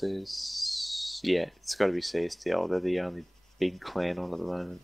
CS. Yeah, it's got to be CSDL. They're the only big clan on at the moment.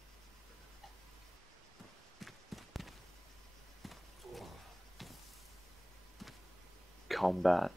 Combat.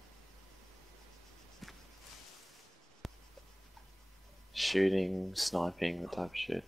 Shooting, sniping, that type of shit.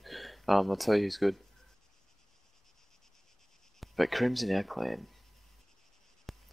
Um, I'll tell you who's good. But Crimson Our Clan.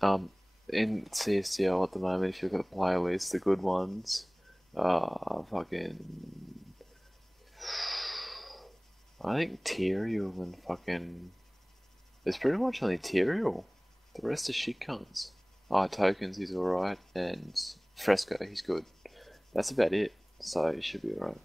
Um, in CSDL at the moment, if you look at the player list, the good ones are fucking. I think Tyrael and fucking. It's pretty much only Tyrael. The rest are shit cunts. Ah, Tokens, he's alright, and Fresco, he's good. That's about it, so it should be alright.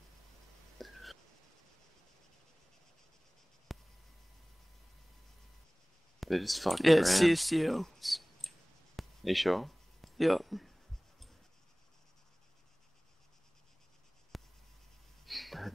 They're just fucking Yeah, around. it's CSDL. You sure? Yeah.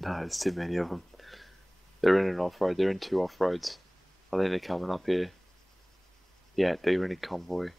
No, there's too many of them. They're in an off road. They're in two off roads. I think they're coming up here. Yeah, they're in a convoy.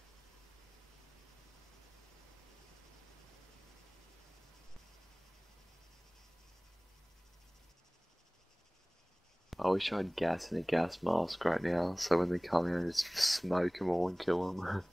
I wish I had gas in a gas mask right now, so when they come in, I just smoke them all and kill them.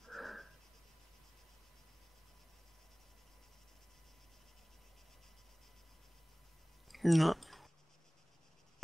No.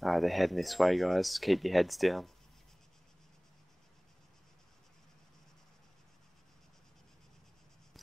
Alright, they're heading this way, guys. Keep your heads down.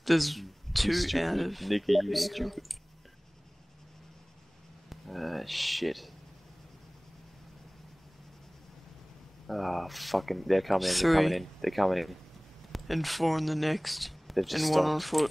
There's two stupid out of. nigga, you stupid. Ah, shit. Ah, fucking. They're coming in, they're coming in, they're coming in. And four in the next. They've just And one on foot.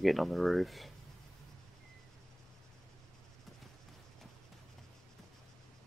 I'm getting on the roof.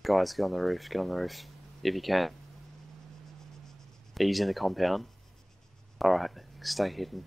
Guys, get on the roof, get on the roof. If you can. He's in the compound. Alright, stay hidden.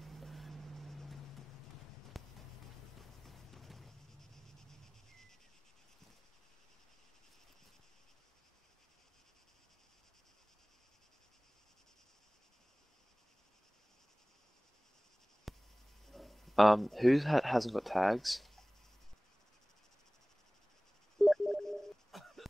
Um, who ha hasn't got tags?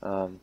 Um,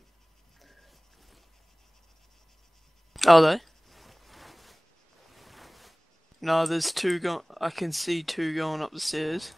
Are they? No, there's two go. I can see two going up the stairs.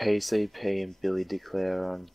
PCP and Billy declare on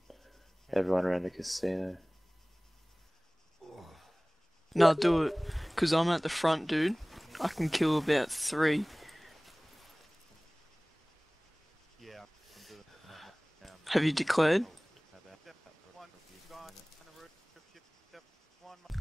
everyone around the casino. No, do it. Because I'm at the front, dude. I can kill about three. Yeah. Have you declared?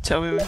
Tell me.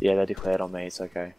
Yeah, they declared on me, it's okay.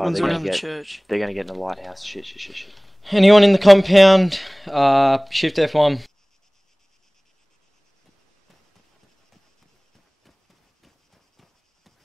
Oh, One's they're, gonna around the get, church. they're gonna get in the lighthouse. Shit, shit, shit, shit. Anyone in the compound, uh, shift F1.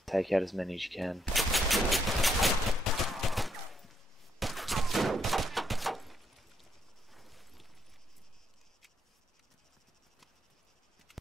Take out as many as you can.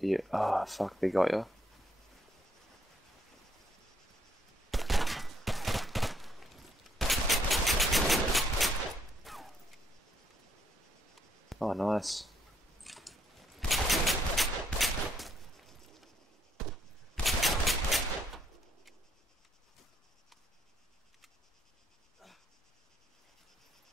You, oh fuck, they got you. Nice.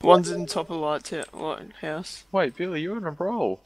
One's in top of light lighthouse. Wait, Billy, you're on a roll.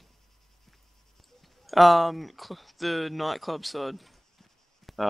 Um, cl- the nightclub side. Uh,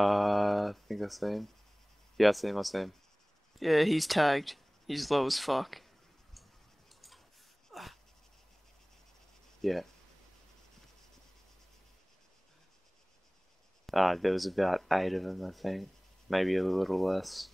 I think I see him. Yeah, I see him, I see him. Yeah, he's tagged. He's low as fuck. Yeah. Ah, there was about eight of them, I think. Maybe a little less.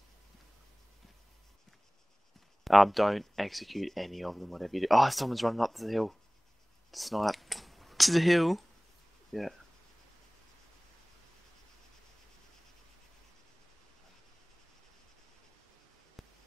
Um, don't execute any of them, whatever you do. Oh, someone's running up the hill. Snipe. To the hill. Yeah.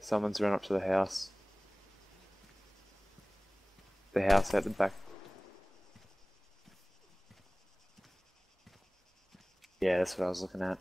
Someone's run up to the house. The house at the back. Yeah, that's what I was looking at.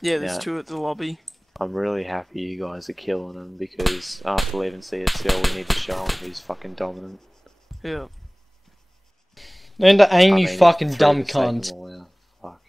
Yeah, there's Yeah. two at the lobby. I'm really happy you guys are killing them because after leaving CSL, we need to show him who's fucking dominant. Yeah. Learn to aim, I you mean, fucking dumb to take 'em cunt. all out. Fuck.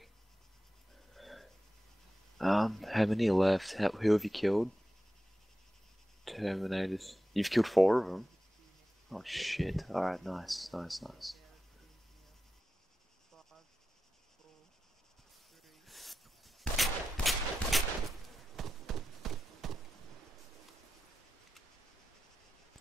Um, how many are left? How, who have you killed? Terminators. You've killed four of them. Oh shit! All right, nice, nice, nice.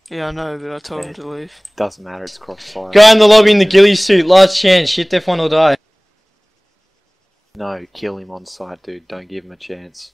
Yeah, I know, but I told Yeah. him to leave. Doesn't matter. It's crossfire. Guy in the lobby in the ghillie suit, last chance, shift F1 or die. No, kill him on sight, dude. Don't give him a chance.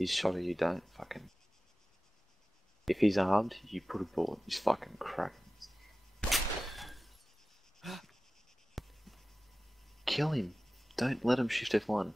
He's shot at you. Don't fucking. If he's armed, you put a bullet. He's fucking cracking. Kill him. Don't let him shift F1.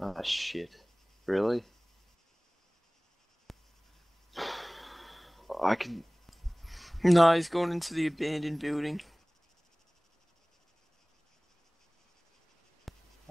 Ah, shit. Really? I can. No, he's gone into the abandoned building.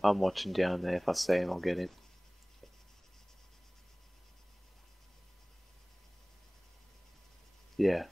I'm watching down there. If I see him, I'll get him. Yeah.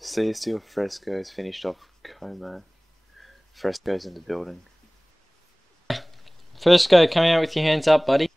See, still Fresco's finished off Como. Fresco's in the building. Fresco, come out with your hands up, buddy.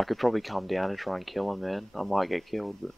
I could probably come down and try and kill him, man. I might get killed, but.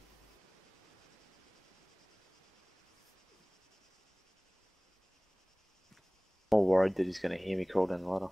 I'm more worried that he's gonna hear me crawl down the ladder.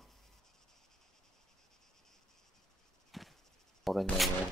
Hold in there.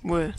Where?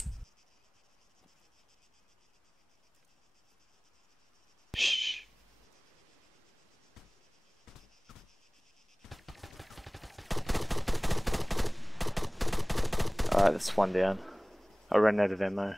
Alright, that's one down. I ran out of ammo.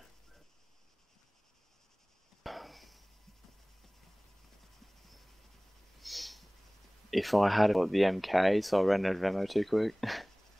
If I had got the MK, so I ran out of ammo too quick.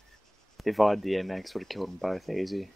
if I had the MX, would have killed them both easy.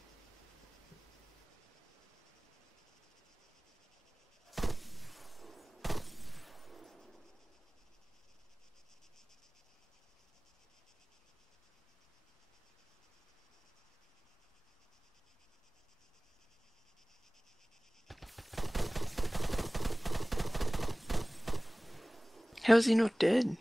How's he not dead?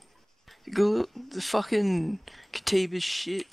The, fucking Katiba's shit.